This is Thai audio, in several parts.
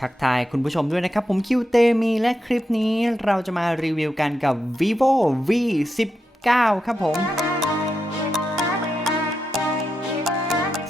ทักทายคุณผู้ชมด้วยนะครับ ผมคิวเตมีและคลิปนี้เราจะมารีวิวกันกับ vivo v 1 9ครับผม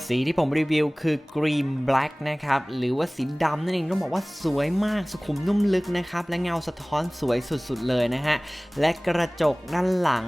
สีที่ผมรีวิวคือ green black นะครับ หรือว่าสีดำนั่นเองต้องบอกว่าสวยมากสุขุมนุ่มลึกนะครับ และเงาสะท้อนสวยสุดๆเลยนะฮะ และกระจกด้านหลัง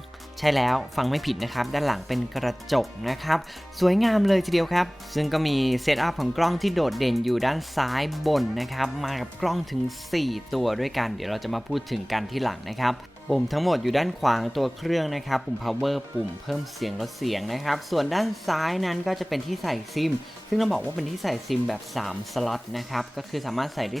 ใช่แล้วฟังไม่ผิดนะครับ ด้านหลังเป็นกระจกนะครับ สวยงามเลยทีเดียวครับ ซึ่งก็มีเซตอัพของกล้องที่โดดเด่นอยู่ด้านซ้ายบนนะครับ มากับกล้องถึง 4 ตัวด้วยกัน เดี๋ยวเราจะมาพูดถึงกันที่หลังนะครับ ปุ่มทั้งหมดอยู่ด้านขวาของตัวเครื่องนะครับ ปุ่ม power ปุ่มเพิ่มเสียงลดเสียงนะครับ ส่วนด้านซ้ายนั้นก็จะเป็นที่ใส่ซิม ซึ่งต้องบอกว่าเป็นที่ใส่ซิมแบบ 3 สล็อตนะครับ ก็คือสามารถใส่ได้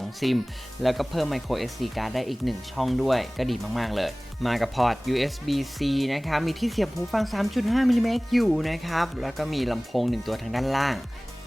2 ซิม แล้วก็เพิ่ม micro SD card ได้อีก 1 ช่องด้วย ก็ดีมาก ๆ เลย มากับพอร์ต USB-C นะครับ มีที่เสียบหูฟัง 3.5 มิลลิเมตรอยู่นะครับ แล้วก็มีลำโพง 1 ตัวทางด้านล่าง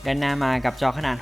ด้านหน้ามากับจอขนาด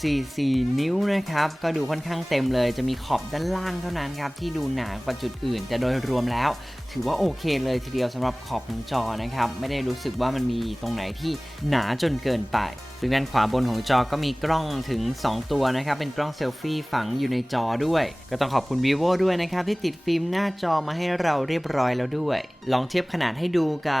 6.44 นิ้วนะครับ ก็ดูค่อนข้างเต็มเลย จะมีขอบด้านล่างเท่านั้นครับ ที่ดูหนากว่าจุดอื่น แต่โดยรวมแล้วถือว่าโอเคเลยทีเดียวสำหรับขอบของจอนะครับ ไม่ได้รู้สึกว่ามันมีตรงไหนที่หนาจนเกินไปซึ่งด้านขวาบนของจอก็มีกล้องถึง 2 ตัวนะครับ เป็นกล้องเซลฟี่ฝังอยู่ในจอด้วย ก็ต้องขอบคุณ vivo ด้วยนะครับ ที่ติดฟิล์มหน้าจอมาให้เราเรียบร้อยแล้วด้วย ลองเทียบขนาดให้ดูกั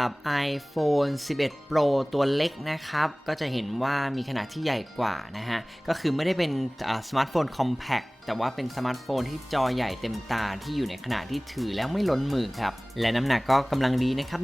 บ iPhone 11 Pro ตัวเล็กนะครับ ก็จะเห็นว่ามีขนาดที่ใหญ่กว่านะฮะ ก็คือไม่ได้เป็นสมาร์ทโฟน compact แต่ว่าเป็นสมาร์ทโฟนที่จอใหญ่เต็มตาที่อยู่ในขนาดที่ถือแล้วไม่ล้นมือครับ และน้ำหนักก็กำลังดีนะครับ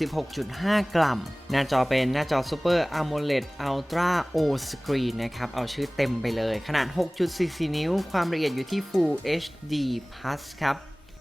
186.5 กรัม หน้าจอเป็นหน้าจอ Super AMOLED Ultra O Screen นะครับ เอาชื่อเต็มไปเลย ขนาด 6.44 นิ้ว ความละเอียดอยู่ที่ Full HD Plus ครับ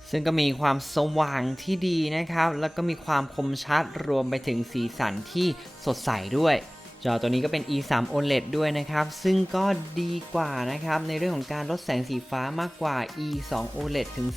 ซึ่งก็มีความสว่างที่ดีนะครับ แล้วก็มีความคมชัดรวมไปถึงสีสันที่สดใสด้วย จอตัวนี้ก็เป็น E3 OLED ด้วยนะครับ ซึ่งก็ดีกว่านะครับ ในเรื่องของการลดแสงสีฟ้ามากกว่า E2 OLED ถึง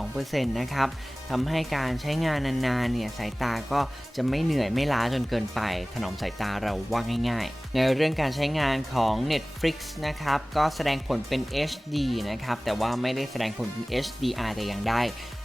42%นะครับทำให้การใช้งานนานๆ เนี่ยสายตาก็จะไม่เหนื่อยไม่ล้าจนเกินไป ถนอมสายตาเราว่าง่าย ๆ ในเรื่องการใช้งานของ Netflix นะครับ ก็แสดงผลเป็น HD นะครับ แต่ว่าไม่ได้แสดงผลเป็น HDR แต่อย่างใด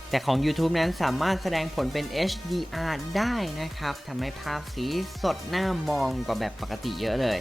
แต่ของ YouTube นั้นสามารถแสดงผลเป็น HDR ได้นะครับทำให้ภาพสีสดน่ามองกว่าแบบปกติเยอะเลย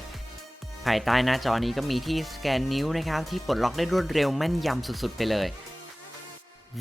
ภายใต้หน้าจอนี้ก็มีที่สแกนนิ้วนะครับ ที่ปลดล็อกได้รวดเร็วแม่นยำสุดๆไปเลย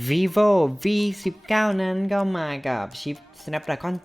vivo v 1 9นั้นก็มากับชิป Snapdragon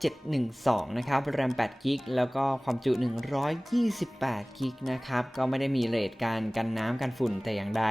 712 นะครับ RAM 8 g b แล้วก็ความจุ 128 g b นะครับ ก็ไม่ได้มีเรทการกันน้ำกันฝุ่นแต่อย่างใด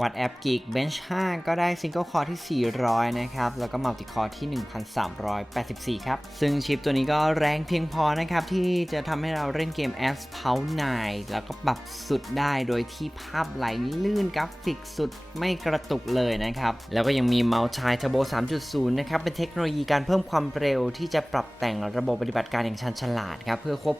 วัดแอป Geek Bench 5 ก็ได้ Single Core ที่ 400 นะครับ แล้วก็ Multi Core ที่ 1384 ครับ ซึ่งชิปตัวนี้ก็แรงเพียงพอนะครับ ที่จะทำให้เราเล่นเกม a s p o w 9แล้วก็ปรับสุดได้โดยที่ภาพไหลลื่นกราฟิกสุดไม่กระตุกเลยนะครับ แล้วก็ยังมี Multi Turbo 3.0 นะครับ เป็นเทคโนโลยีการเพิ่มความเร็วที่จะปรับแต่งระบบปฏิบัติการอย่างชันฉลาดครับ เพื่อควบ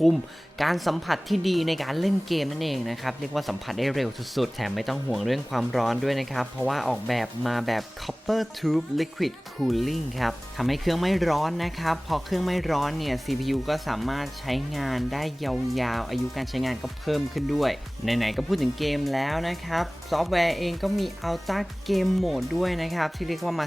คุมการสัมผัสที่ดีในการเล่นเกมนั่นเองนะครับ เรียกว่าสัมผัสได้เร็วสุดๆ แถมไม่ต้องห่วงเรื่องความร้อนด้วยนะครับ เพราะว่าออกแบบมาแบบ copper tube liquid cooling ครับทำให้เครื่องไม่ร้อนนะครับ พอเครื่องไม่ร้อนเนี่ย CPU ก็สามารถใช้งานได้ยาวๆ อายุการใช้งานก็เพิ่มขึ้นด้วย ไหนๆ ก็พูดถึงเกมแล้วนะครับ ซอฟต์แวร์เองก็มี Ultra Game Mode ด้วยนะครับ ที่เรียกว่ามา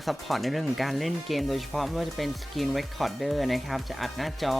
support ในเรื่องของการเล่นเกม โดยเฉพาะไม่ว่าจะเป็น Screen Recorder นะครับ จะอัดหน้าจอ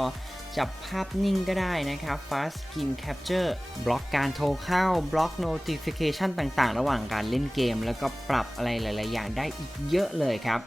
จับภาพนิ่งก็ได้นะครับ Fast Screen Capture บล็อกการโทรเข้า บล็อก Notification ต่างๆ ระหว่างการเล่นเกม แล้วก็ปรับอะไรหลาย ๆ อย่างได้อีกเยอะเลยครับ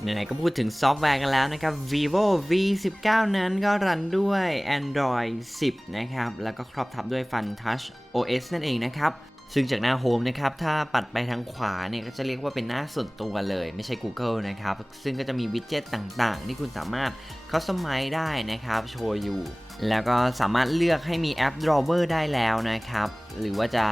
ไหนๆก็พูดถึงซอฟต์แวร์กันแล้วนะครับ vivo v 1 9นั้นก็รันด้วย android 10 นะครับ แล้วก็ครอบทับด้วย fun touch os นั่นเองนะครับ ซึ่งจากหน้าโฮมนะครับ ถ้าปัดไปทางขวาเนี่ยก็จะเรียกว่าเป็นหน้าส่วนตัวเลยไม่ใช่ Google นะครับ ซึ่งก็จะมีวิดเจ็ตต่างๆ ที่คุณสามารถ customize ได้นะครับ โชว์อยู่ แล้วก็สามารถเลือกให้มีแอป drawer ได้แล้วนะครับ หรือว่าจะ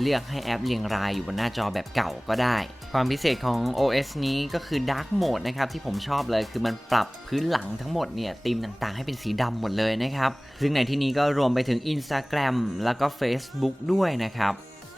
เลือกให้แอปเรียงรายอยู่บนหน้าจอแบบเก่าก็ได้ ความพิเศษของ OS นี้ก็คือ Dark Mode นะครับที่ผมชอบเลยคือมันปรับพื้นหลังทั้งหมดเนี่ยธีมต่างๆ ให้เป็นสีดำหมดเลยนะครับ ซึ่งในที่นี้ก็รวมไปถึง Instagram แล้วก็ Facebook ด้วยนะครับ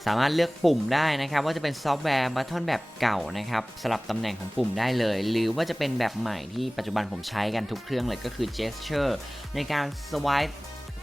สามารถเลือกปุ่มได้นะครับ ว่าจะเป็นซอฟต์แวร์บัตทอนแบบเก่านะครับสลับตำแหน่งของปุ่มได้เลย หรือว่าจะเป็นแบบใหม่ที่ปัจจุบันผมใช้กันทุกเครื่องเลยก็คือ Gesture ในการ swipe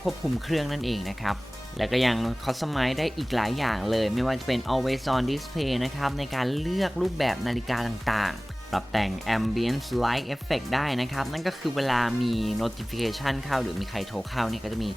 ควบคุมเครื่องนั่นเองนะครับแล้วก็ยังคอสไม้ได้อีกหลายอย่างเลย ไม่ว่าจะเป็น always on display นะครับในการเลือกรูปแบบนาฬิกาต่างๆ รับแต่ง ambience light effect ได้นะครับ นั่นก็คือเวลามี notification เข้าหรือมีใครโทรเข้าเนี่ยก็จะมี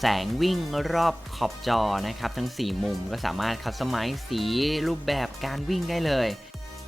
แสงวิ่งรอบขอบจอนะครับ ทั้ง 4 มุมก็สามารถ customize สีรูปแบบการวิ่งได้เลย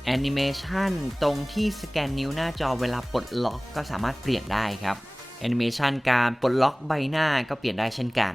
แอนิเมชันตรงที่สแกนนิ้วหน้าจอเวลาปลดล็อกก็สามารถเปลี่ยนได้ครับแอนิเมชันการปลดล็อกใบหน้าก็เปลี่ยนได้เช่นกัน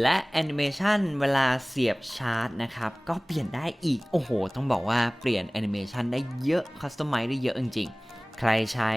และแอนิเมชันเวลาเสียบชาร์จนะครับ ก็เปลี่ยนได้อีก โอ้โห ต้องบอกว่าเปลี่ยนแอนิเมชันได้เยอะคัสตอมไมซ์ได้เยอะจริงๆ ใครใช้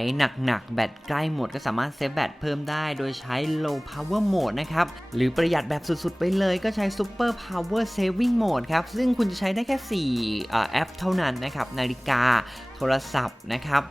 หนักๆ แบตใกล้หมดก็สามารถเซฟแบตเพิ่มได้โดยใช้ low power mode นะครับ หรือประหยัดแบบสุดๆ ไปเลยก็ใช้ super power saving mode ครับ ซึ่งคุณจะใช้ได้แค่4อ่แอปเท่านั้นนะครับ นาฬิกา โทรศัพท์นะครับ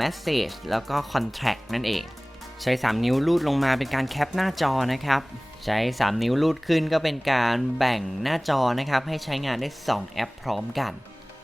message แล้วก็ contract นั่นเอง ใช้ 3 นิ้วลูดลงมาเป็นการแคปหน้าจอนะครับ ใช้ 3 นิ้วลูดขึ้นก็เป็นการแบ่งหน้าจอนะครับ ให้ใช้งานได้ 2 แอปพร้อมกัน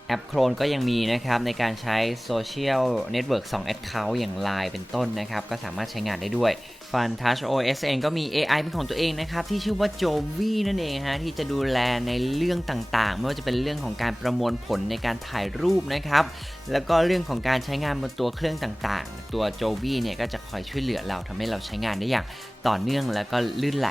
แอปโครนก็ยังมีนะครับ ในการใช้โซเชียลเน็ตเวิร์ก2 Account อย่าง Line เป็นต้นนะครับ ก็สามารถใช้งานได้ด้วย ฟัน Touch OS เองก็มี AI เป็นของตัวเองนะครับ ที่ชื่อว่า Jovi นั่นเองฮะ ที่จะดูแลในเรื่องต่างๆ ไม่ว่าจะเป็นเรื่องของการประมวลผลในการถ่ายรูปนะครับ แล้วก็เรื่องของการใช้งานบนตัวเครื่องต่างๆ ตัว Jovi เนี่ยก็จะคอยช่วยเหลือเราทำให้เราใช้งานได้อย่างต่อเนื่องแล้วก็ลื่นไหล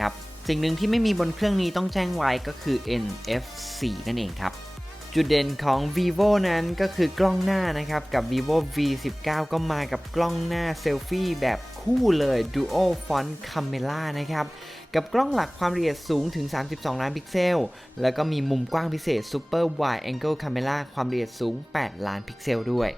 ครับ สิ่งหนึ่งที่ไม่มีบนเครื่องนี้ต้องแจ้งไว้ก็คือ NFC นั่นเองครับจุดเด่นของ vivo นั้นก็คือกล้องหน้านะครับ กับ vivo v19 ก็มากับกล้องหน้าเซลฟี่แบบ คู่เลย Duo front camera นะครับ กับกล้องหลักความละเอียดสูงถึง 32 ล้านพิกเซล แล้วก็มีมุมกว้างพิเศษ super wide angle camera ความละเอียดสูง 8 ล้านพิกเซลด้วย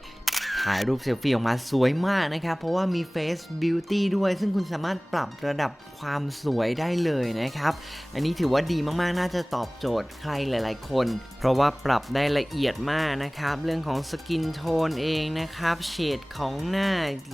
ถ่ายรูปเซลฟี่ออกมาสวยมากนะครับ เพราะว่ามี Face Beauty ด้วย ซึ่งคุณสามารถปรับระดับความสวยได้เลยนะครับ อันนี้ถือว่าดีมาก ๆ น่าจะตอบโจทย์ใครหลาย ๆ คน เพราะว่าปรับได้ละเอียดมากนะครับ เรื่องของสกินโทนเองนะครับ เฉดของหน้า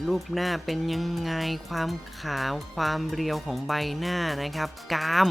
รูปหน้าเป็นยังไง ความขาว ความเรียวของใบหน้านะครับ กาม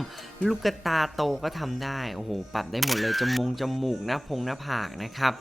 ลูกตาโตก็ทำได้ โอ้โห ปรับได้หมดเลย จมูก จมูก หน้าพง หน้าผากนะครับ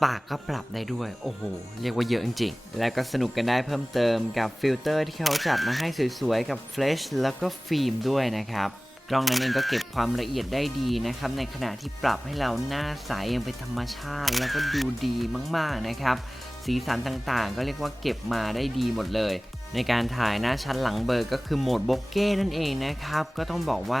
ปากก็ปรับได้ด้วย โอ้โห เรียกว่าเยอะจริงๆ แล้วก็สนุกกันได้เพิ่มเติมกับฟิลเตอร์ที่เขาจัดมาให้สวยๆ กับเฟลชแล้วก็ฟิล์มด้วยนะครับ กล้องนั้นเองก็เก็บความละเอียดได้ดีนะครับ ในขณะที่ปรับให้เราหน้าใสยังเป็นธรรมชาติ แล้วก็ดูดีมากๆนะครับ สีสันต่างๆ ก็เรียกว่าเก็บมาได้ดีหมดเลย ในการถ่ายหน้าชั้นหลังเบอร์ก็คือโหมดโบเก้นั่นเองนะครับ ก็ต้องบอกว่า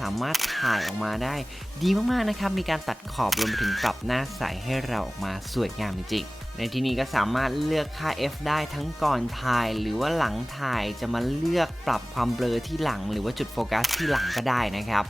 สามารถถ่ายออกมาได้ ดีมากๆนะครับ มีการตัดขอบรวมไปถึงปรับหน้าใสให้เราออกมาสวยงามจริงในที่นี้ก็สามารถเลือกค่า f ได้ทั้งก่อนถ่ายหรือว่าหลังถ่ายจะมาเลือกปรับความเบลอที่หลัง หรือว่าจุดโฟกัสที่หลังก็ได้นะครับ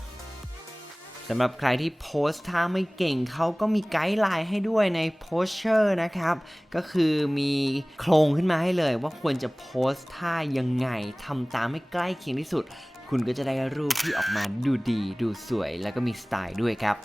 สำหรับใครที่โพสท่าไม่เก่งเขาก็มีไกด์ไลน์ให้ด้วยในโพสเชอร์นะครับ ก็คือมีโครงขึ้นมาให้เลยว่าควรจะโพสท่ายังไงทำตามให้ใกล้เคียงที่สุด คุณก็จะได้รูปที่ออกมาดูดีดูสวย แล้วก็มีสไตล์ด้วยครับ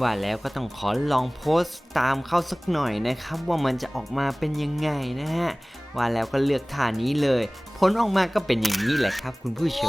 ว่าแล้วก็ต้องขอลองโพสต์ตามเข้าสักหน่อยนะครับ ว่ามันจะออกมาเป็นยังไงนะฮะว่าแล้วก็เลือกท่านี้เลย ผลออกมาก็เป็นอย่างนี้แหละครับคุณผู้ช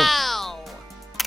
ม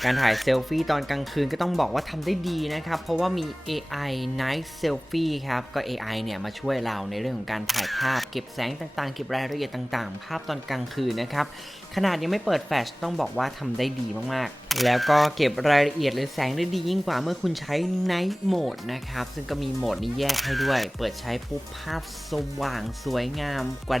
การถ่ายเซลฟี่ตอนกลางคืนก็ต้องบอกว่าทำได้ดีนะครับ เพราะว่ามี AI Night Selfie ครับ ก็ AI เนี่ยมาช่วยเราในเรื่องของการถ่ายภาพ เก็บแสงต่างๆ เก็บรายละเอียดต่างๆ ภาพตอนกลางคืนนะครับ ขนาดยังไม่เปิดแฟลชต้องบอกว่าทำได้ดีมากๆ แล้วก็เก็บรายละเอียดหรือแสงได้ดียิ่งกว่าเมื่อคุณใช้ Night Mode นะครับ ซึ่งก็มีโหมดนี้แยกให้ด้วย เปิดใช้ปุ๊บภาพสว่างสวยงามกว่า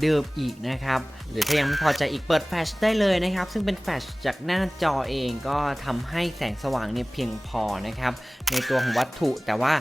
เดิมอีกนะครับ หรือถ้ายังไม่พอใจอีกเปิดแฟลชได้เลยนะครับ ซึ่งเป็นแฟลชจากหน้าจอเองก็ททำให้แสงสว่างเนี่ยเพียงพอนะครับในตัวของวัตถุแต่ว่า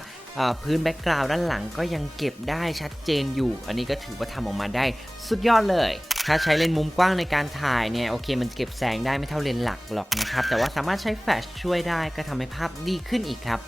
พื้นแบ็กกราวด์ด้านหลังก็ยังเก็บได้ชัดเจนอยู่ อันนี้ก็ถือว่าทำออกมาได้สุดยอดเลย ถ้าใช้เลนส์มุมกว้างในการถ่ายเนี่ยโอเคมันเก็บแสงได้ไม่เท่าเลนส์หลักหรอกนะครับแต่ว่าสามารถใช้แฟลชช่วยได้ก็ทำให้ภาพดีขึ้นอีกครับ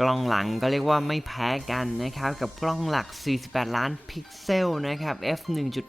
กล้องหลังก็เรียกว่าไม่แพ้กันนะครับ กับกล้องหลัก 48 ล้านพิกเซลนะครับ f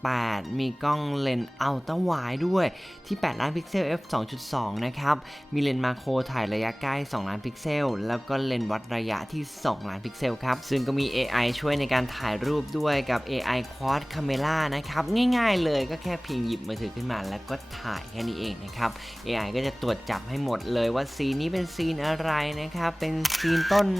1.8 มีกล้องเลนส์อัลตร้าไวด์ด้วยที่ 8 ล้านพิกเซล f 2.2 นะครับ มีเลนส์มาโครถ่ายระยะใกล้ 2 ล้านพิกเซล แล้วก็เลนส์วัดระยะที่ 2 ล้านพิกเซลครับ ซึ่งก็มี AI ช่วยในการถ่ายรูปด้วยกับ AI Quad Camera นะครับ ง่ายๆเลยก็แค่เพียงหยิบมือถือขึ้นมา แล้วก็ถ่ายแค่นี้เองนะครับ AI ก็จะตรวจจับให้หมดเลยว่าซีนนี้เป็นซีนอะไรนะครับ เป็นซีนต้น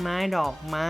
ไม้ดอกไม้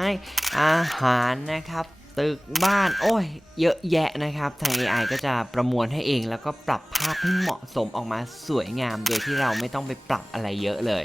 อาหารนะครับ ตึกบ้านโอ้ย เยอะแยะนะครับ ทาง AI ก็จะประมวลให้เอง แล้วก็ปรับภาพให้เหมาะสมออกมาสวยงาม โดยที่เราไม่ต้องไปปรับอะไรเยอะเลย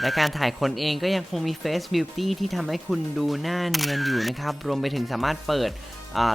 และการถ่ายคนเองก็ยังคงมี Face Beauty ที่ทำให้คุณดูหน้าเนียนอยู่นะครับ รวมไปถึงสามารถเปิด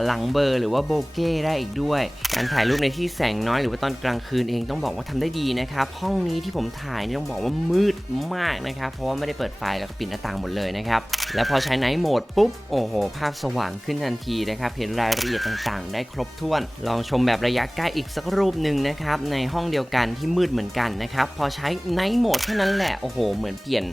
หลังเบอร์หรือว่าโบเก้ได้อีกด้วย การถ่ายรูปในที่แสงน้อยหรือว่าตอนกลางคืนเองต้องบอกว่าทำได้ดีนะครับห้องนี้ที่ผมถ่ายนี่ต้องบอกว่ามืดมากนะครับเพราะว่าไม่ได้เปิดไฟแล้วก็ปิดหน้าต่างหมดเลยนะครับแล้วพอใช้ไนท์โหมดปุ๊บโอ้โห ภาพสว่างขึ้นทันทีนะครับเห็นรายละเอียดต่างๆ ได้ครบถ้วน ลองชมแบบระยะใกล้อีกสักรูปหนึ่งนะครับในห้องเดียวกันที่มืดเหมือนกันนะครับพอใช้ไนท์โหมดเท่านั้นแหละโอ้โห เหมือนเปลี่ยน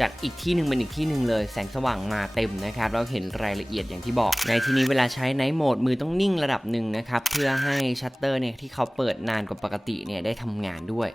จากอีกที่หนึ่งเป็นอีกที่หนึ่งเลยแสงสว่างมาเต็มนะครับเราเห็นรายละเอียดอย่างที่บอก ในที่นี้เวลาใช้ไนท์โหมดมือต้องนิ่งระดับหนึ่งนะครับเพื่อให้ชัตเตอร์เนี่ยที่เขาเปิดนานกว่าปกติเนี่ยได้ทำงานด้วย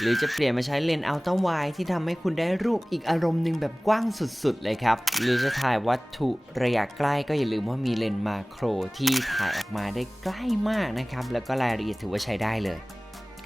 หรือจะเปลี่ยนมาใช้เลนส์อัลตร้าไวที่ทำให้คุณได้รูปอีกอารมณ์หนึ่งแบบกว้างสุดๆ เลยครับ หรือจะถ่ายวัตถุระยะใกล้ก็อย่าลืมว่ามีเลนส์มาโครที่ถ่ายออกมาได้ใกล้มากนะครับ แล้วก็รายละเอียดถือว่าใช้ได้เลย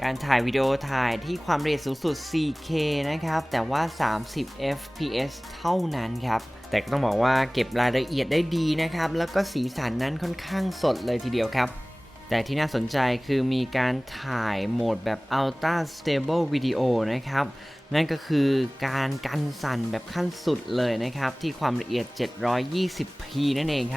การถ่ายวิดีโอถ่ายที่ความละเอียดสูงสุด 4K นะครับ แต่ว่า 30 fps เท่านั้นครับ แต่ก็ต้องบอกว่าเก็บรายละเอียดได้ดีนะครับ แล้วก็สีสันนั้นค่อนข้างสดเลยทีเดียวครับ แต่ที่น่าสนใจคือมีการถ่ายโหมดแบบ Ultra Stable Video นะครับ นั่นก็คือการกันสั่นแบบขั้นสุดเลยนะครับ ที่ความละเอียด 720p นั่นเองค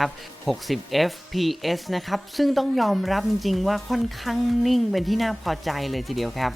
รับ 60 fps นะครับ ซึ่งต้องยอมรับจริงๆ ว่าค่อนข้างนิ่งเป็นที่น่าพอใจเลยทีเดียวครับ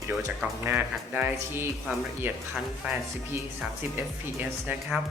วิดีโอจากกล้องหน้าอัดได้ที่ความละเอียด 1080p 30 fps นะครับ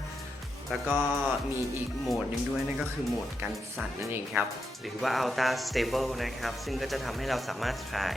แล้วก็มีอีกโหมดหนึ่งด้วยนั่นก็คือโหมดกันสั่นนั่นเองครับ หรือว่า Ultra Stable นะครับ ซึ่งก็จะทำให้เราสามารถถ่าย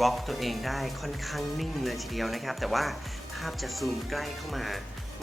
ร็อกตัวเองได้ค่อนข้างนิ่งเลยทีเดียวนะครับ แต่ว่าภาพจะซูมใกล้เข้ามา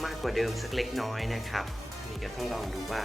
มากกว่าเดิมสักเล็กน้อยนะครับน,นี่ก็ต้องลองดูว่า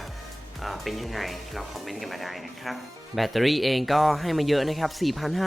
เป็นยังไงเราคอมเมนต์กันมาได้นะครับ แบตเตอรี่เองก็ให้มาเยอะนะครับ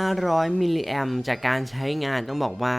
4,500 มิลลิแอมจากการใช้งานต้องบอกว่า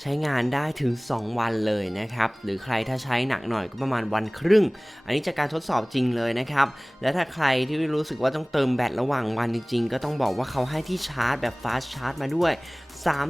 ใช้งานได้ถึง 2 วันเลยนะครับ หรือใครถ้าใช้หนักหน่อยก็ประมาณวันครึ่ง อันนี้จากการทดสอบจริงเลยนะครับ และถ้าใครที่รู้สึกว่าต้องเติมแบตระหว่างวันจริงๆ ก็ต้องบอกว่าเขาให้ที่ชาร์จแบบฟาสชาร์จมาด้วย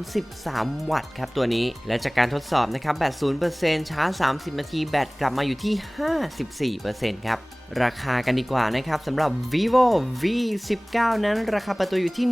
33 วัตต์ครับตัวนี้ และจากการทดสอบนะครับแบต 0%ชาร์จ 30 นาทีแบตกลับมาอยู่ที่ 54%ครับ ราคากันดีกว่านะครับสำหรับ vivo v 1 9นั้น ราคาปิดตัวอยู่ที่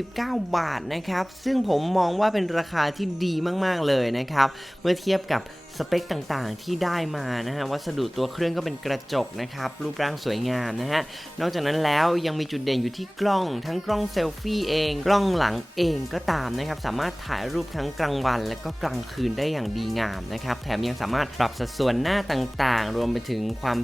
12,999 บาทนะครับ ซึ่งผมมองว่าเป็นราคาที่ดีมากๆเลยนะครับ เมื่อเทียบกับสเปคต่างๆ ที่ได้มานะฮะวัสดุตัวเครื่องก็เป็นกระจกนะครับ รูปร่างสวยงามนะฮะ นอกจากนั้นแล้วยังมีจุดเด่นอยู่ที่กล้อง ทั้งกล้องเซลฟี่เอง กล้องหลังเองก็ตามนะครับ สามารถถ่ายรูปทั้งกลางวัน และก็กลางคืนได้อย่างดีงามนะครับ แถมยังสามารถปรับสัดส่วนหน้าต่างๆ รวมไปถึงความ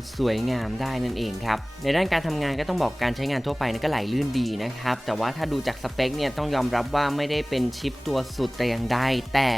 สวยงามได้นั่นเองครับ ในด้านการทำงานก็ต้องบอกการใช้งานทั่วไปนั้นก็ไหลลื่นดีนะครับ แต่ว่าถ้าดูจากสเปคเนี่ยต้องยอมรับว่าไม่ได้เป็นชิปตัวสุดแต่อย่างใดแต่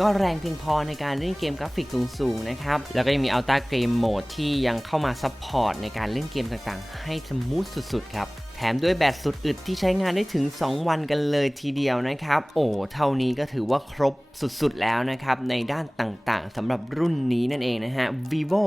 ก็แรงเพียงพอในการเล่นเกมกราฟิกสูงๆนะครับ แล้วก็ยังมี Ultra Game Mode ที่ยังเข้ามาซัพพอร์ตในการเล่นเกมต่างๆ ให้สมูทสุดๆครับแถมด้วยแบตสุดอึดที่ใช้งานได้ถึง 2 วันกันเลยทีเดียวนะครับ โอ้เท่านี้ก็ถือว่าครบสุดๆแล้วนะครับ ในด้านต่างๆสำหรับรุ่นนี้นั่นเองนะฮะ vivo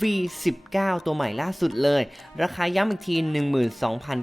v 1 9ตัวใหม่ล่าสุดเลย ราคาย้ำอีกที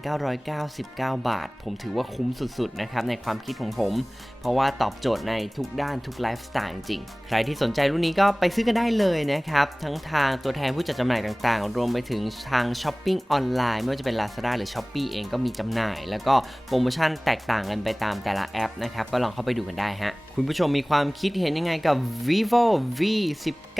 12,999 บาท ผมถือว่าคุ้มสุดๆนะครับในความคิดของผม เพราะว่าตอบโจทย์ในทุกด้านทุกไลฟ์สตาร์จริงๆ ใครที่สนใจรุ่นนี้ก็ไปซื้อกันได้เลยนะครับ ทั้งทางตัวแทนผู้จัดจำหน่ายต่างๆ รวมไปถึงทางช้อปปิ้งออนไลน์ไม่ว่าจะเป็น Lazada หรือ s h อ p e e เองก็มีจำหน่าย แล้วก็โปรโมชั่นแตกต่างกันไปตามแต่ละแอปนะครับ ก็ลองเข้าไปดูกันได้ฮะ คุณผู้ชมมีความคิดเห็นยังไงกับ vivo v 1 9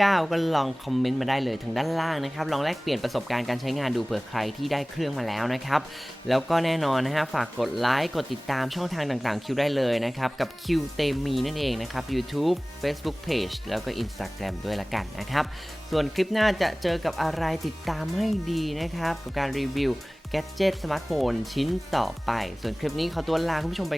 ก็ลองคอมเมนต์มาได้เลยทางด้านล่างนะครับ ลองแลกเปลี่ยนประสบการณ์การใช้งานดูเผื่อใครที่ได้เครื่องมาแล้วนะครับ แล้วก็แน่นอนนะฮะ ฝากกดไลค์ กดติดตามช่องทางต่างๆ คิวได้เลยนะครับ กับคิวเตมีนั่นเองนะครับ YouTube Facebook Page แล้วก็ Instagram ด้วยละกันนะครับ ส่วนคลิปหน้าจะเจอกับอะไรติดตามให้ดีนะครับกับการรีวิว แกจิตสมาร์ทโฟนชิ้นต่อไป ส่วนคลิปนี้ขอตัวลาคุณผู้ชมไป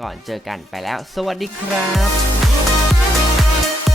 ก่อนเจอกันไปแล้ว สวัสดีครับ